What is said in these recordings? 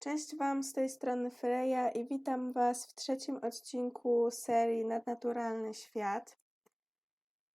Cześć Wam, z tej strony Freya i witam Was w trzecim odcinku serii Nadnaturalny Świat.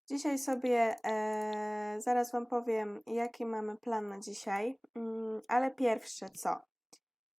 Dzisiaj sobie e, zaraz Wam powiem, jaki mamy plan na dzisiaj, mm, ale pierwsze co?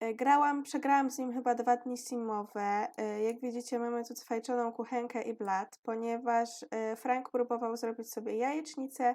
E, grałam, przegrałam z nim chyba dwa dni simowe. E, jak widzicie, mamy tu cwajczoną kuchenkę i blat, ponieważ e, Frank próbował zrobić sobie jajecznicę,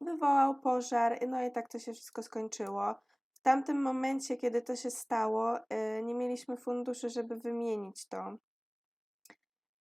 wywołał pożar, no i tak to się wszystko skończyło. W tamtym momencie, kiedy to się stało, e, nie mieliśmy funduszy, żeby wymienić to.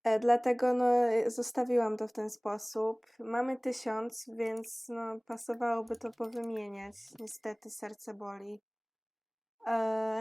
E, Dlatego no, e, zostawiłam to w ten sposób. Mamy tysiąc, więc no, pasowałoby to powymieniać. Niestety serce boli.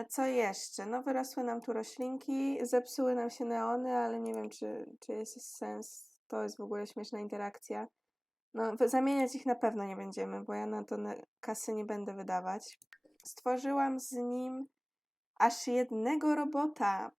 Co jeszcze? No, wyrosły nam tu roślinki, zepsuły nam się neony, ale nie wiem, czy, czy jest sens. To jest w ogóle śmieszna interakcja. No, zamieniać ich na pewno nie będziemy, bo ja na to kasy nie będę wydawać. Stworzyłam z nim aż jednego robota.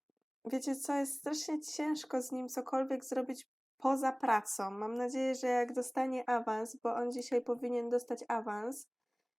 Wiecie co, jest strasznie ciężko z nim cokolwiek zrobić poza pracą. Mam nadzieję, że jak dostanie awans, bo on dzisiaj powinien dostać awans,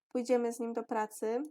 pójdziemy z nim do pracy.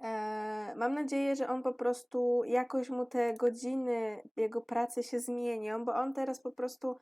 Eee, mam nadzieję, że on po prostu jakoś mu te godziny jego pracy się zmienią, bo on teraz po prostu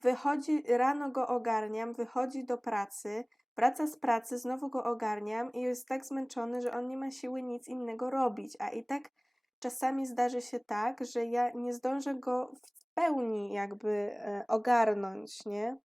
wychodzi, rano go ogarniam, wychodzi do pracy, wraca z pracy, znowu go ogarniam i jest tak zmęczony, że on nie ma siły nic innego robić, a i tak czasami zdarzy się tak, że ja nie zdążę go w pełni jakby e, ogarnąć, nie?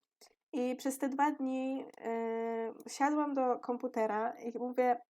I przez te dwa dni e, siadłam do komputera i mówię,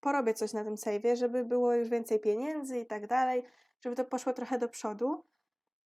porobię coś na tym save'ie, żeby było już więcej pieniędzy i tak dalej, żeby to poszło trochę do przodu.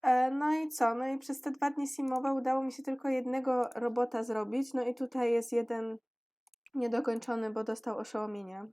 E, No i co? No i przez te dwa dni simowe udało mi się tylko jednego robota zrobić. No i tutaj jest jeden niedokończony, bo dostał oszołomienia.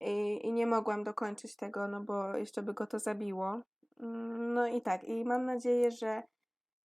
I, I nie mogłam dokończyć tego, no bo jeszcze by go to zabiło. Mm, No i tak, i mam nadzieję, że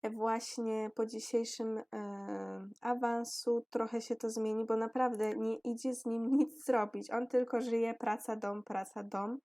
właśnie po dzisiejszym e, awansu trochę się to zmieni, bo naprawdę nie idzie z nim nic zrobić. On tylko żyje praca, dom, praca, dom.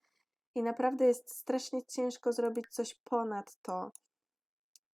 I naprawdę jest strasznie ciężko zrobić coś ponad to.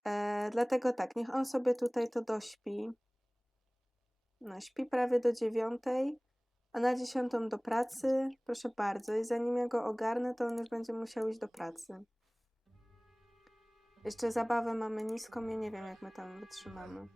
E, dlatego tak, niech on sobie tutaj to dośpi. No, śpi prawie do dziewiątej, a na dziesiątą do pracy. Proszę bardzo. I zanim ja go ogarnę, to on już będzie musiał iść do pracy. Jeszcze zabawę mamy niską, ja nie wiem, jak my tam wytrzymamy.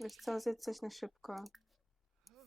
Wiesz co, zjedz coś na szybko.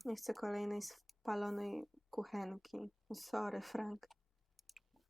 Nie chcę kolejnej spalonej kuchenki. Sorry, Frank.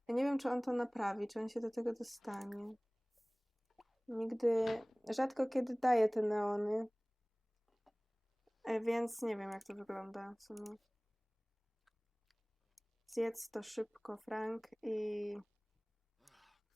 Ja nie wiem, czy on to naprawi, czy on się do tego dostanie. Nigdy, rzadko kiedy daje te neony. E, Więc nie wiem, jak to wygląda w sumie. Zjedz to szybko, Frank, i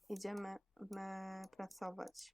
idziemy pracować.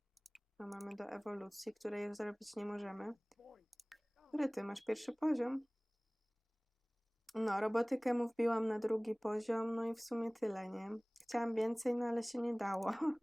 No, mamy do ewolucji, której już zrobić nie możemy. Który ty masz pierwszy poziom? No, robotykę mu wbiłam na drugi poziom, no i w sumie tyle, nie? Chciałam więcej, no ale się nie dało.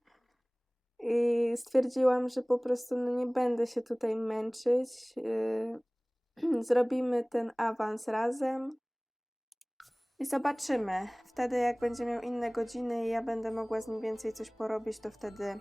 I stwierdziłam, że po prostu no, nie będę się tutaj męczyć. Yy, Zrobimy ten awans razem i zobaczymy. Wtedy, jak będzie miał inne godziny i ja będę mogła z nim więcej coś porobić, to wtedy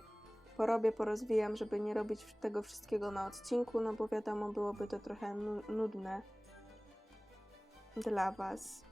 porobię, porozwijam, żeby nie robić tego wszystkiego na odcinku, no bo wiadomo, byłoby to trochę nu- nudne dla Was.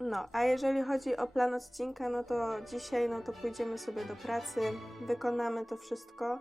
No, a jeżeli chodzi o plan odcinka, no to dzisiaj, no to pójdziemy sobie do pracy, wykonamy to wszystko.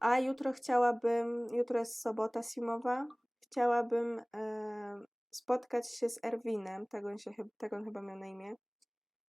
A jutro chciałabym, jutro jest sobota simowa, chciałabym e, spotkać się z Erwinem, tego on, się, tego on chyba miał na imię.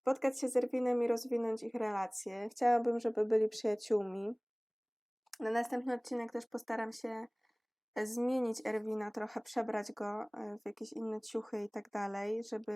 Spotkać się z Erwinem i rozwinąć ich relacje. Chciałabym, żeby byli przyjaciółmi. Na następny odcinek też postaram się zmienić Erwina, trochę przebrać go e, w jakieś inne ciuchy i tak dalej, żeby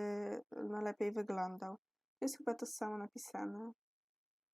no, lepiej wyglądał. Jest chyba to samo napisane.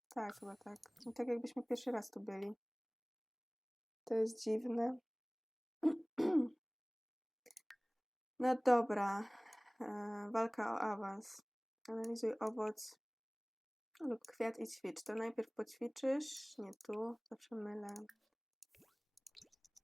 Tak, chyba tak. Tak jakbyśmy pierwszy raz tu byli. To jest dziwne. No dobra. E, walka o awans. Analizuj owoc lub kwiat i ćwicz. To najpierw poćwiczysz. Nie tu, zawsze mylę.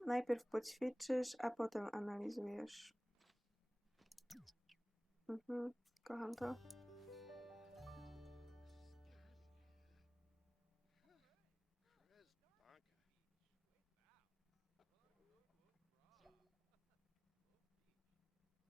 Najpierw poćwiczysz, a potem analizujesz. Mhm, kocham to.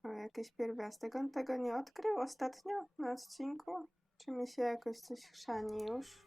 O, jakiś pierwiastek. On tego nie odkrył ostatnio na odcinku? Czy mi się jakoś coś chrzani już?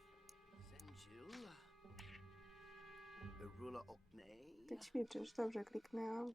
Berula Okney. Ty ćwiczysz, dobrze kliknęłam.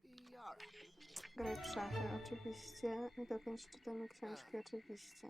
Graj w szachy, oczywiście. I dokończ czytanie książki, oczywiście.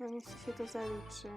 No niech ci się to zaliczy.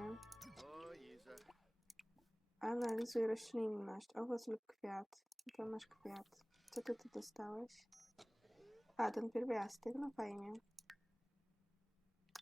Analizuj roślinność, owoc lub kwiat. To masz kwiat. Co ty tu dostałeś? A, ten pierwiastek, no fajnie.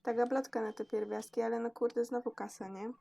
Ta gablotka na te pierwiastki, ale no kurde, znowu kasa, nie?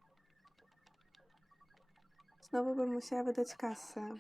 Znowu bym musiała wydać kasę.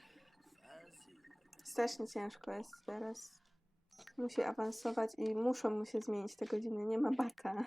Strasznie ciężko jest teraz. Musi awansować i muszą mu się zmienić te godziny. Nie ma bata.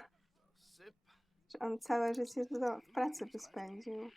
Że on całe życie do, w pracy by spędził.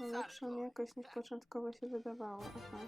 No lepszą jakoś niż początkowo się wydawało. Aha.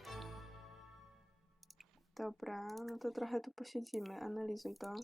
Dobra, no to trochę tu posiedzimy. Analizuj to.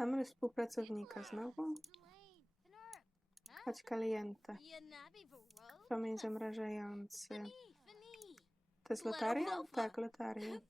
Sam współpracownika znowu? Chodź kaliente. Promień zamrażający. To jest lotaria? Tak, lotaria.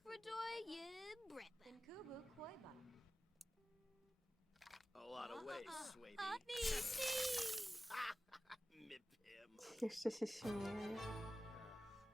Jeszcze się śmieje.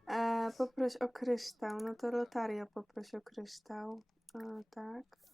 E, poproś o kryształ. No to lotaria poproś o kryształ. E, tak.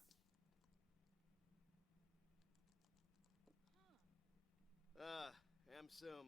Amsum.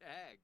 Dag.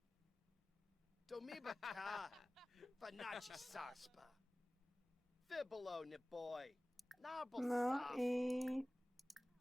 Domiba ka. Panachi saspa. Fibolo ni boy. No saf. i...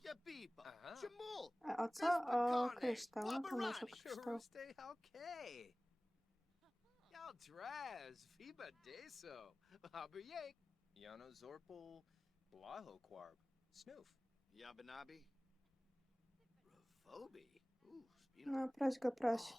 Yabiba. Aha. Jamul. A o co? O kryształ. No to masz kryształ. Shuruste halke. Yal draz, fiba deso. Haberjek. Yano zorpal, blaho quarb. Snoof. Yabanabi. Ravobi. No proś go, proś.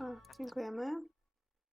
O, dziękujemy.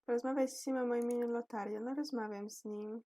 Rozmawiaj z Simem o imieniu Lotaria. No rozmawiam z nim.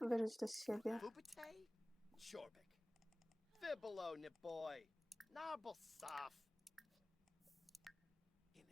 Wyrzuć to z siebie.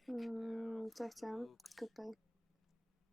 Mm, co ja chciałam? Tutaj.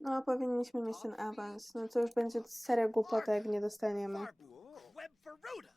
No, powinniśmy mieć ten awans. No to już będzie seria głupotek, jak nie dostaniemy. Web Veruda.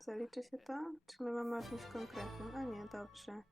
Zaliczy się to? Czy my mamy o czymś konkretnym? A nie, dobrze.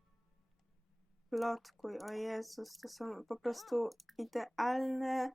Plotkuj, o Jezus, to są po prostu idealne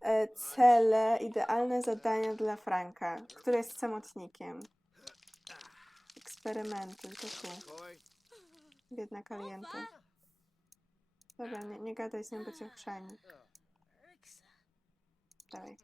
e, cele, idealne zadania dla Franka, który jest samotnikiem. Eksperymentuj, to tu, biedna kalienta. Dobra, nie, nie gadaj z nią, bo cię chrzani. Dawaj.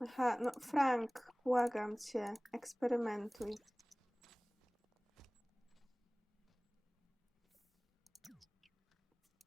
Aha, no Frank, błagam cię, eksperymentuj.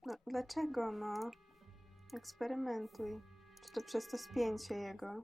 No, dlaczego no? Eksperymentuj. Czy to przez to spięcie jego?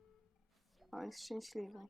O, jest szczęśliwy.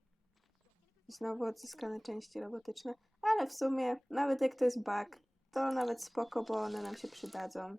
Znowu odzyskane części robotyczne. Ale w sumie, nawet jak to jest bug, to nawet spoko, bo one nam się przydadzą.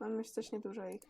Mamy już coś ich.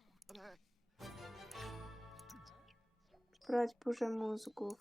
Przeprowadź burzę mózgów.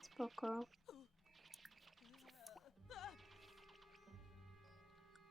Spoko.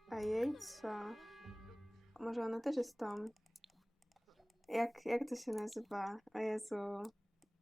A jej co? Może ona też jest tą. Jak, jak to się nazywa? O Jezu.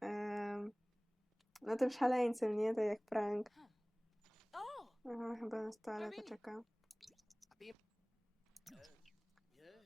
Em, no tym szaleńcem, nie? Tak jak Frank. Aha, chyba na toaletę czeka.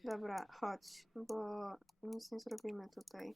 Dobra, chodź, bo nic nie zrobimy tutaj.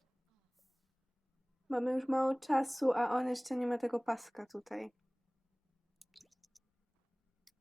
Mamy już mało czasu, a on jeszcze nie ma tego paska tutaj.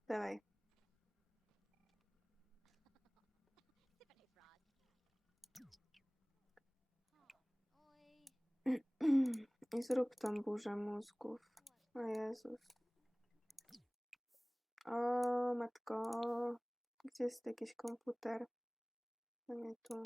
Dawaj. I zrób tą burzę mózgów. O Jezus. O, matko. Gdzie jest jakiś komputer? To nie tu.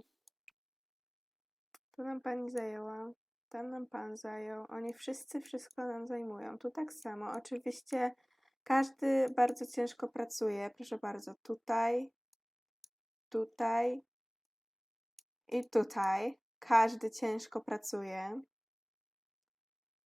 Tu nam pani zajęła. Tam nam pan zajął. Oni wszyscy wszystko nam zajmują. Tu tak samo. Oczywiście każdy bardzo ciężko pracuje. Proszę bardzo, tutaj tutaj i tutaj. Każdy ciężko pracuje.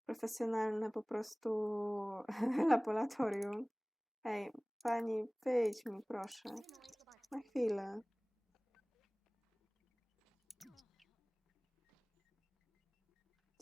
Profesjonalne po prostu laboratorium. Ej, pani, wyjdź mi proszę. Na chwilę.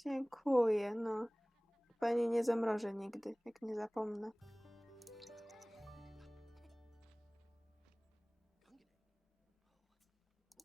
Dziękuję, no. Pani nie zamrożę nigdy, jak nie zapomnę.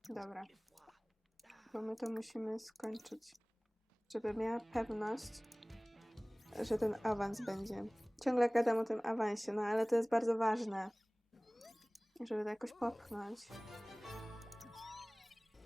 Dobra, bo my to musimy skończyć. Żeby miała pewność, że ten awans będzie. Ciągle gadam o tym awansie, no ale to jest bardzo ważne. Żeby to jakoś popchnąć.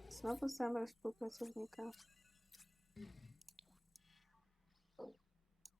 Znowu zamroź współpracownika.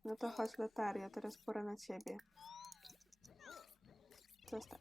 No to chodź, Lotaria, teraz pora na ciebie. Zostaw.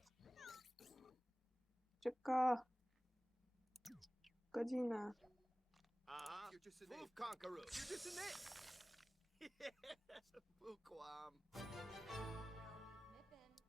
Szybko! Godzina.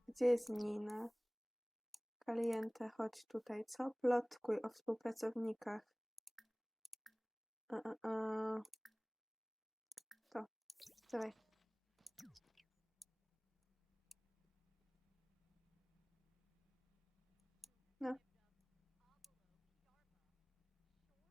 Gdzie jest Nina? Kaliente, chodź tutaj. Co? Plotkuj o współpracownikach. A, a, a. To. Dawaj. No.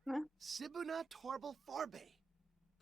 No. Sibuna Torble Farbe.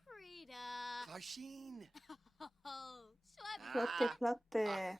Frida. Klarshin. Oh, ploty.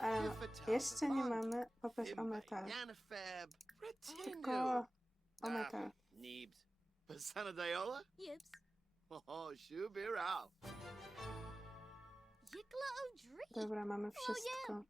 Ale no, jeszcze nie mamy. Poproś o metal. Szybko. O metal. Neebs. Basana Diola? Yips. Oh, Shubirao. Dobra, mamy wszystko.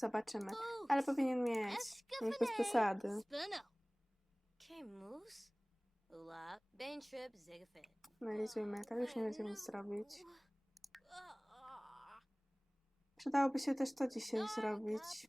Zobaczymy. Ale powinien mieć. Nie bez przesady. Spuno. K-Moose. Ula. Bane Trip. Zigafit. Analizuj metal, już nie będziemy zrobić. Przydałoby się też to dzisiaj zrobić.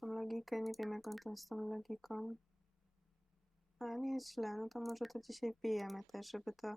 Tą logikę, nie wiem jak on to z tą logiką. A nie jest źle, no to może to dzisiaj wbijemy też, żeby to...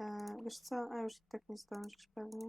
E, wiesz co? A już i tak nie zdążysz pewnie.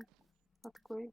Odkuj.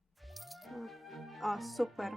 O, super.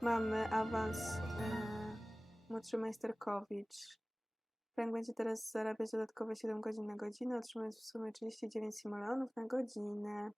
Mamy awans e, młodszy majsterkowicz. Frank będzie teraz zarabiać dodatkowe 7 godzin na godzinę, otrzymując w sumie 39 simoleonów na godzinę.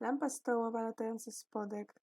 Lampa stołowa, latający spodek.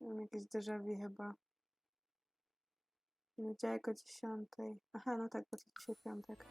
Mam jakieś déjà vu chyba. Poniedziałek o 10. Aha, no tak, bo to dzisiaj piątek.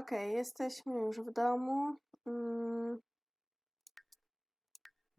Okej, jesteśmy już w domu. Mm.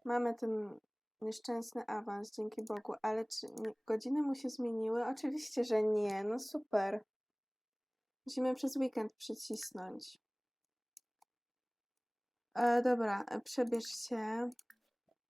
Mamy ten nieszczęsny awans, dzięki Bogu, ale czy nie, godziny mu się zmieniły? Oczywiście, że nie. No super. Musimy przez weekend przycisnąć. E, dobra, e, przebierz się.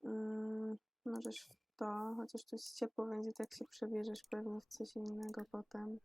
Mm, możesz w to, chociaż tu jest ciepło będzie, tak się przebierzesz pewnie w coś innego potem.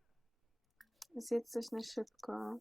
Zjedz coś na szybko.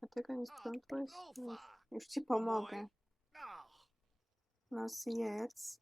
A tego nie sprzątłeś? Już, już ci pomogę. No zjedz.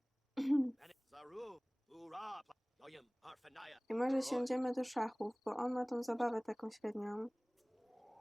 I może siądziemy do szachów, bo on ma tą zabawę taką średnią.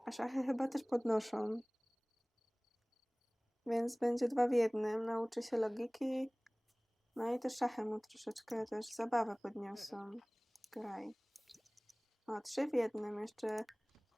A szachy chyba też podnoszą. Więc będzie dwa w jednym. Nauczy się logiki. No i te szachy mu troszeczkę też zabawę podniosą. Graj. O, trzy w jednym. Jeszcze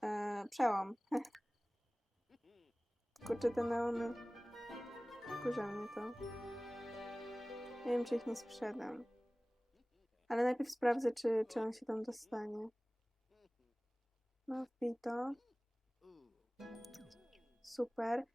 e, przełom. Kurczę, te neony. Kurza mnie to. Nie wiem, czy ich nie sprzedam. Ale najpierw sprawdzę, czy, czy on się tam dostanie. No, wbij to. Super.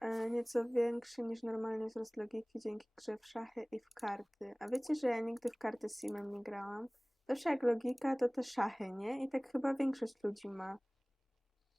E, nieco większy niż normalny wzrost logiki dzięki grze w szachy i w karty. A wiecie, że ja nigdy w karty z Simem nie grałam? Zawsze jak logika, to te szachy, nie? I tak chyba większość ludzi ma.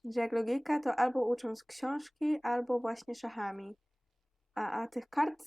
Że jak logika, to albo uczą z książki, albo właśnie szachami. A, a tych kart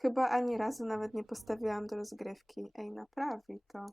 chyba ani razu nawet nie postawiłam do rozgrywki. Ej, naprawi to.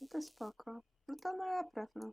No to spoko. No to napraw, no.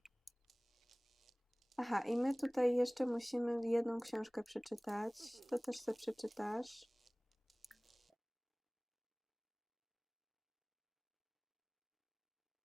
Aha, i my tutaj jeszcze musimy jedną książkę przeczytać. To też sobie przeczytasz.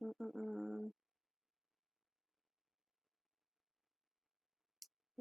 Mm, mm, mm.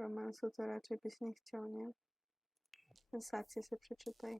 Romansu to raczej byś nie chciał, nie? Sensację sobie przeczytaj.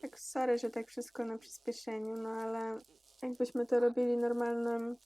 Tak, sorry, że tak wszystko na przyspieszeniu, no ale jakbyśmy to robili normalnym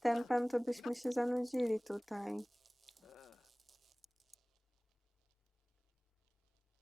tempem, to byśmy się zanudzili tutaj.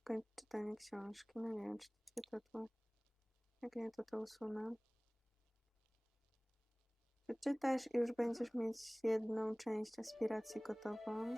Kończ czytanie książki. No nie wiem, czy się to tu... Jak nie, to to usunę. Przeczytasz i już będziesz mieć jedną część aspiracji gotową.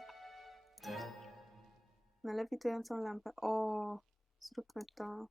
Na lewitującą lampę. O, zróbmy to.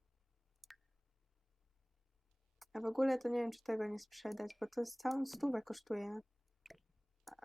A w ogóle to nie wiem, czy tego nie sprzedać, bo to całą stówę kosztuje.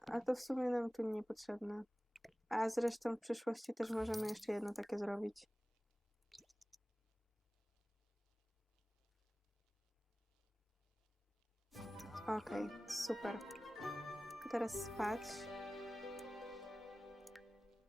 A to w sumie nam tu niepotrzebne. A zresztą w przyszłości też możemy jeszcze jedno takie zrobić. Okej, super. Teraz spać.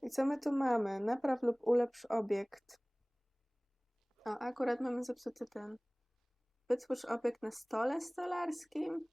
I co my tu mamy? Napraw lub ulepsz obiekt. O, akurat mamy zepsuty ten. Wytwórz obiekt na stole stolarskim?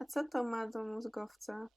A co to ma do mózgowca?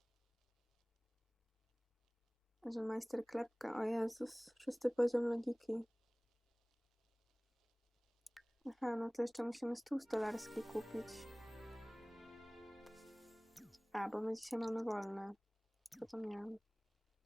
Że majster klepka. O Jezus, szósty poziom logiki. Aha, no to jeszcze musimy stół stolarski kupić. A, bo my dzisiaj mamy wolne. Zapomniałam.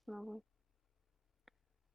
Znowu.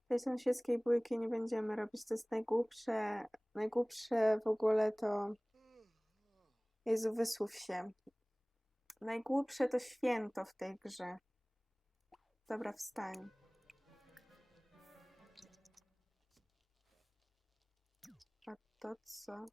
Tej sąsiedzkiej bójki nie będziemy robić. To jest najgłupsze. Najgłupsze w ogóle to. Jezu, wysłów się. Najgłupsze to święto w tej grze. Dobra, wstań. A to co?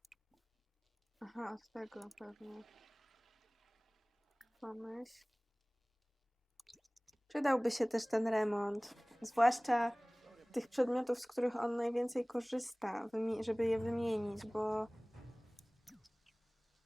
Aha, od tego pewnie. Pomyśl. Przydałby się też ten remont. Zwłaszcza tych przedmiotów, z których on najwięcej korzysta, żeby je wymienić, bo.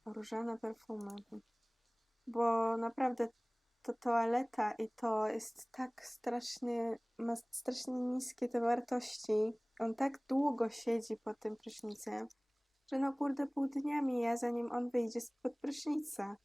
Różane perfumy. Bo naprawdę to toaleta i to jest tak strasznie, ma strasznie niskie te wartości. On tak długo siedzi pod tym prysznicem, że no kurde pół dnia mija, zanim on wyjdzie spod prysznica.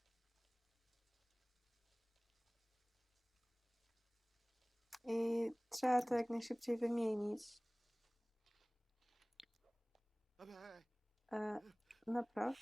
I trzeba to jak najszybciej wymienić. E, napraw.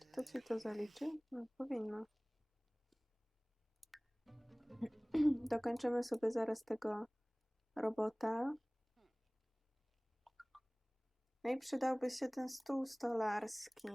Czy to ci to zaliczy? No, powinno. Dokończymy sobie zaraz tego robota. No i przydałby się ten stół stolarski.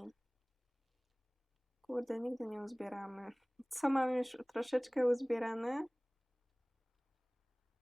Kurde, nigdy nie uzbieramy. Co mamy już troszeczkę uzbierane,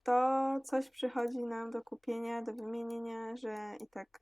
to coś przychodzi nam do kupienia, do wymienienia, że i tak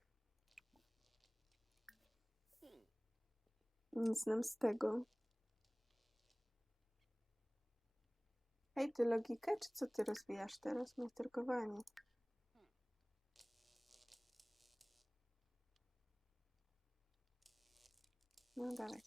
nic nam z tego. Hej, ty logikę, czy co ty rozwijasz teraz? Majsterkowanie. No dalej.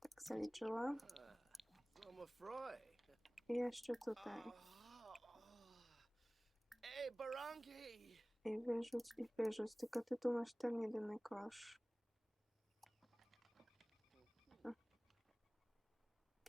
Tak zaliczyła. I'm afraid. I jeszcze tutaj. Hey, Barangi! I wyrzuć, i wyrzuć. Tylko ty tu masz ten jedyny kosz.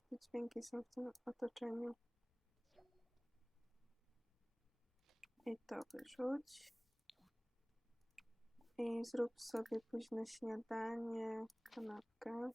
Te Dźwięki są w tym otoczeniu. I to wyrzuć. I zrób sobie późne śniadanie, kanapkę.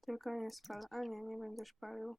Tylko nie spal. A nie, nie będziesz palił.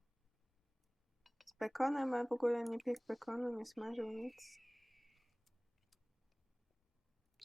Z bekonem, a w ogóle nie piekł bekonu, nie smażył nic.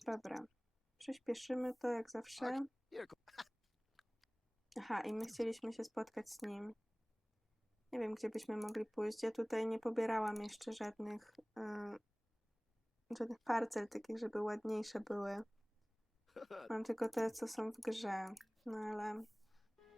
Dobra. Przyspieszymy to jak zawsze. Aha, i my chcieliśmy się spotkać z nim. Nie wiem, gdzie byśmy mogli pójść. Ja tutaj nie pobierałam jeszcze żadnych, yy, żadnych parcel takich, żeby ładniejsze były. Mam tylko te, co są w grze. No ale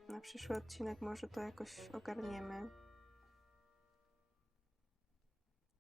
na przyszły odcinek może to jakoś ogarniemy.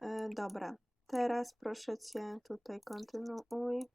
Yy, dobra. Teraz proszę cię tutaj kontynuuj.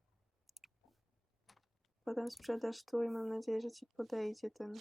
Potem sprzedasz tu i mam nadzieję, że ci podejdzie ten.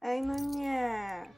Ej, no nie!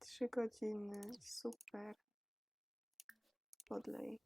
Trzy godziny. Super. Podlej.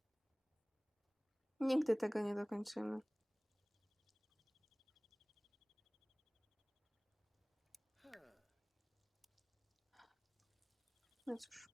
Nigdy tego nie dokończymy. No cóż.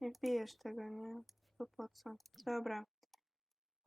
Nie wbijesz tego, nie? To po co? Dobra.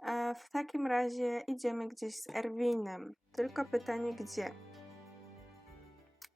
E, w takim razie idziemy gdzieś z Erwinem. Tylko pytanie, gdzie?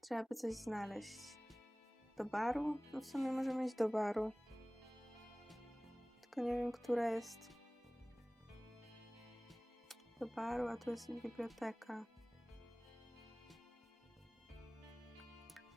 Trzeba by coś znaleźć. Do baru? No w sumie możemy iść do baru. Tylko nie wiem, która jest. Do baru, a tu jest biblioteka.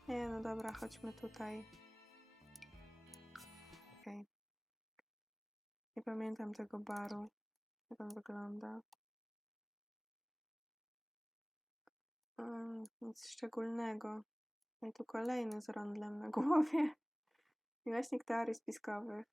Nie, no dobra, chodźmy tutaj. Okej. Nie pamiętam tego baru. Jak on wygląda. Mm, nic szczególnego. No i tu kolejny z rondlem na głowie. Miłośnik teorii spiskowych.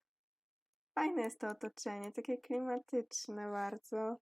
Fajne jest to otoczenie, takie klimatyczne bardzo.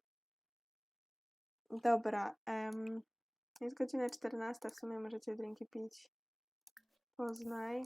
Dobra, em, jest godzina 14, w sumie możecie drinki pić. Poznaj.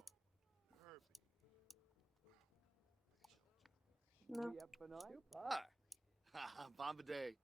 No, Super. Bombadil.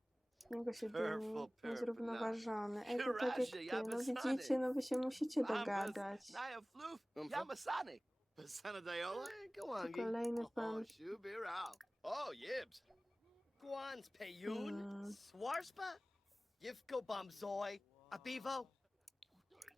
z niego się dymi. purple, Niezrównoważony. Ej, to tak jak ty. No widzicie, no wy się musicie dogadać. Sanadayola, eh, go on. oh, pan. Shubirao. O, jibs. Guans peyun, swarspa, Yifko bomzoi, abivo,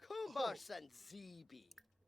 kumbar san zibi,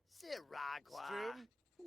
siragua.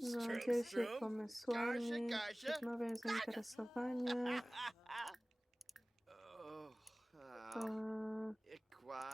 Znajdzie się pomysłami, odmawiam zainteresowania. Ikwa.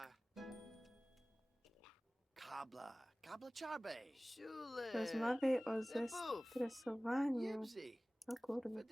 Kabla. Rozmawiaj o zestresowaniu. O kurde.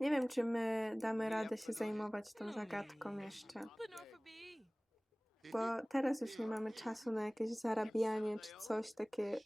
Nie wiem, czy my damy radę się zajmować tą zagadką jeszcze. Bo teraz już nie mamy czasu na jakieś zarabianie czy coś, takie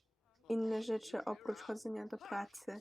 inne rzeczy oprócz chodzenia do pracy.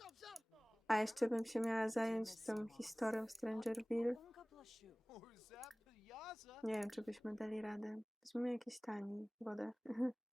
A jeszcze bym się miała zająć tą historią Strangerville. Nie wiem, czy byśmy dali radę. Weźmiemy jakiś tani wodę.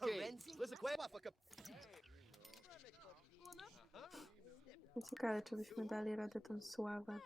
Karenzi, Listen quick. Ciekawe, czy byśmy dali radę tą sławę.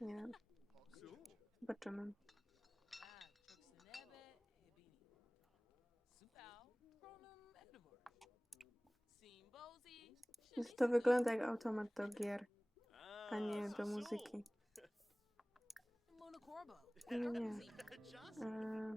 Nie. Zobaczymy. To, to wygląda jak automat do gier, a. Nie do muzyki. Nie, nie. E,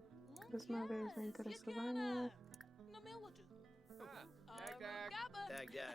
rozmawiaj, zainteresowanie.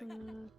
Mm,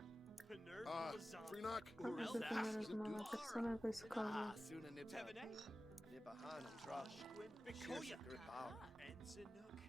Uh, Freenok? Pozytywna rozmowa, personel wojskowy.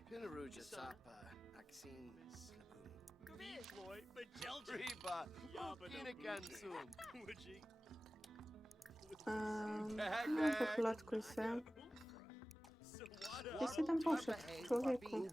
Pinaruja Sapa, Axine, Slaboon. Reba, Yabana Kansum. A, no, poplotkuj se. Gdzie się tam poszedł, człowieku?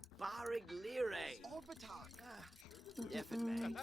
Mm.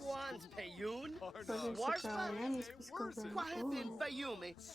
Juan's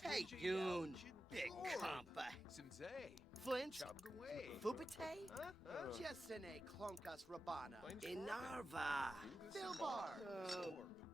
Hey, Yun. Big compa. Flint. Fubite, Huh? Jessene Clonkas Rabana, Inarva. Filbar,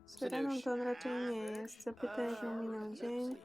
Syreną to on raczej nie jest. Zapytaj, jak minął dzień.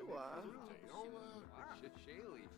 Dua. Shishali.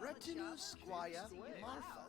Retinu Squire Marfa,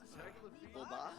Boba,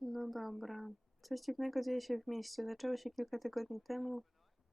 No dobra. Coś dziwnego dzieje się w mieście. Zaczęło się kilka tygodni temu.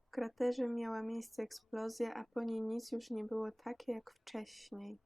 W kraterze miała miejsce eksplozja, a po niej nic już nie było takie jak wcześniej.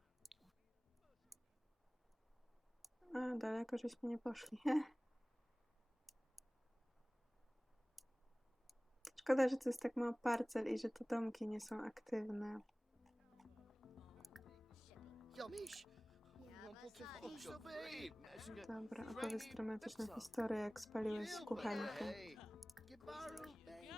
A, daleko żeśmy nie poszli. Szkoda, że to jest tak mało parcel i że te domki nie są aktywne. Dobra, opowiedz dramatyczną historię, jak spaliłeś kuchenkę.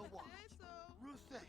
Simba Watch, Ruthe,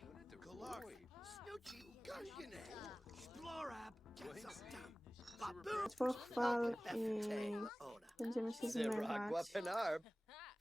Galarfi, Snoochie, Gushkine, Explorab, Getsuptam, pochwał i będziemy się zmywać.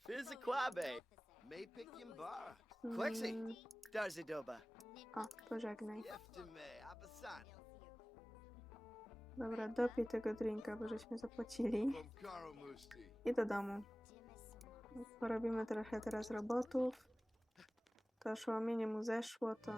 Fizikwabe. May pick him bar. Quexi. Mm, Darzidoba. o, pożegnaj. Dobra, dopij tego drinka, bo żeśmy zapłacili. I do domu. Porobimy trochę teraz robotów. To oszołomienie mu zeszło, to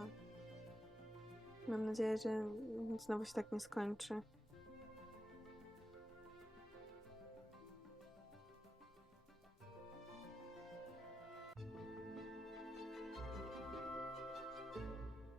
mam nadzieję, że znowu się tak nie skończy.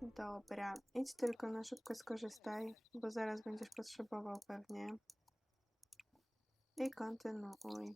Dobra, idź tylko na szybko skorzystaj, bo zaraz będziesz potrzebował pewnie. I kontynuuj.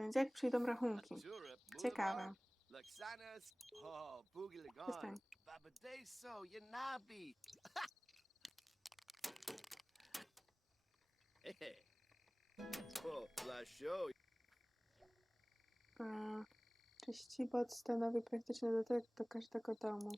Więc jak przyjdą rachunki? Ciekawe. Oh, boogie Przestań. Babadeso, Yanabi. Czyścibot stanowi praktyczny dodatek do każdego domu.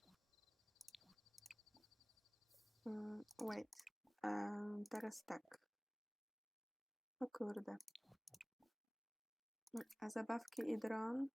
Mm, Wait. E, Teraz tak. O kurde. A zabawki i dron?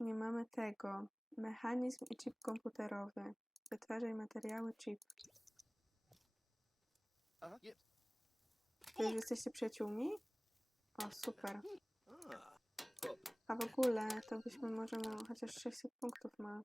Nie mamy tego. Mechanizm i chip komputerowy. Wytwarzaj materiały chip. To już jesteście przyjaciółmi? O, super. A w ogóle to byśmy może no, chociaż 600 punktów ma.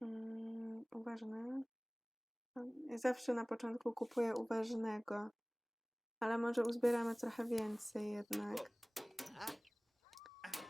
Mm, uważny. Zawsze na początku kupuję uważnego. Ale może uzbieramy trochę więcej jednak.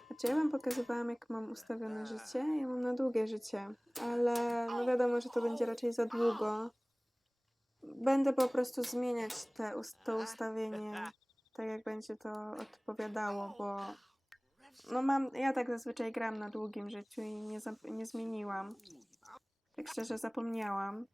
Znaczy ja wam pokazywałam jak mam ustawione życie. Ja mam na długie życie. Ale no wiadomo, że to będzie raczej za długo. Będę po prostu zmieniać te, to ustawienie tak jak będzie to odpowiadało, bo no mam, ja tak zazwyczaj gram na długim życiu i nie, nie zmieniłam. Tak szczerze zapomniałam.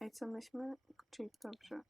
Ej, co myśmy? Czyli dobrze.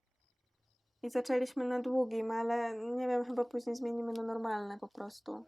I zaczęliśmy na długim, ale nie wiem, chyba później zmienimy na normalne po prostu.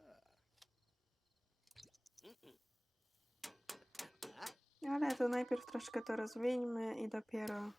Ale to najpierw troszkę to rozwieńmy i dopiero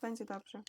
będzie dobrze.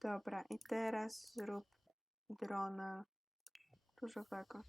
Dobra, i teraz zrób drona różowego.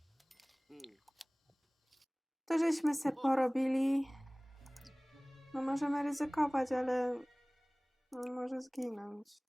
To żeśmy se porobili. No możemy ryzykować, ale on może zginąć.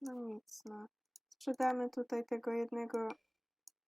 No nic, no. Sprzedamy tutaj tego jednego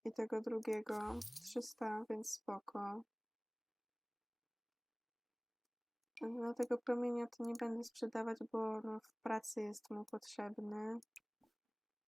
i tego drugiego. 300, więc spoko. No tego promienia to nie będę sprzedawać, bo no, w pracy jest mu potrzebny.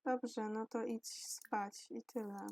Dobrze, no to idź spać i tyle.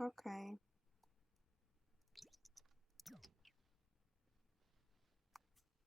Okej.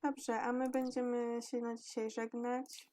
Dobrze, a my będziemy się na dzisiaj żegnać.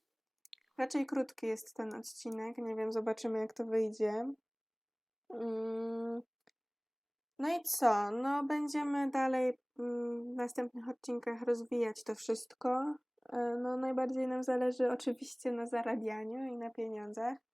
Raczej krótki jest ten odcinek, nie wiem, zobaczymy jak to wyjdzie. Mm. No i co? No, będziemy dalej mm, w następnych odcinkach rozwijać to wszystko. E, No, najbardziej nam zależy oczywiście na zarabianiu i na pieniądzach.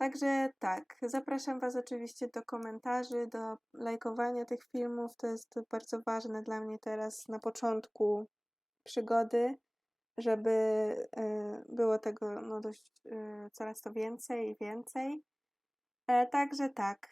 Także tak, zapraszam Was oczywiście do komentarzy, do lajkowania tych filmów. To jest bardzo ważne dla mnie teraz na początku przygody, żeby e, było tego no, dość e, coraz to więcej i więcej. E, Także tak,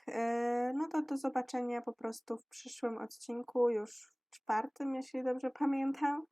no to do zobaczenia po prostu w przyszłym odcinku, już w czwartym, jeśli dobrze pamiętam.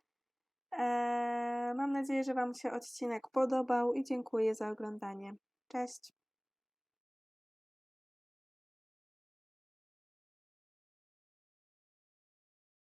Mam nadzieję, że Wam się odcinek podobał i dziękuję za oglądanie. Cześć!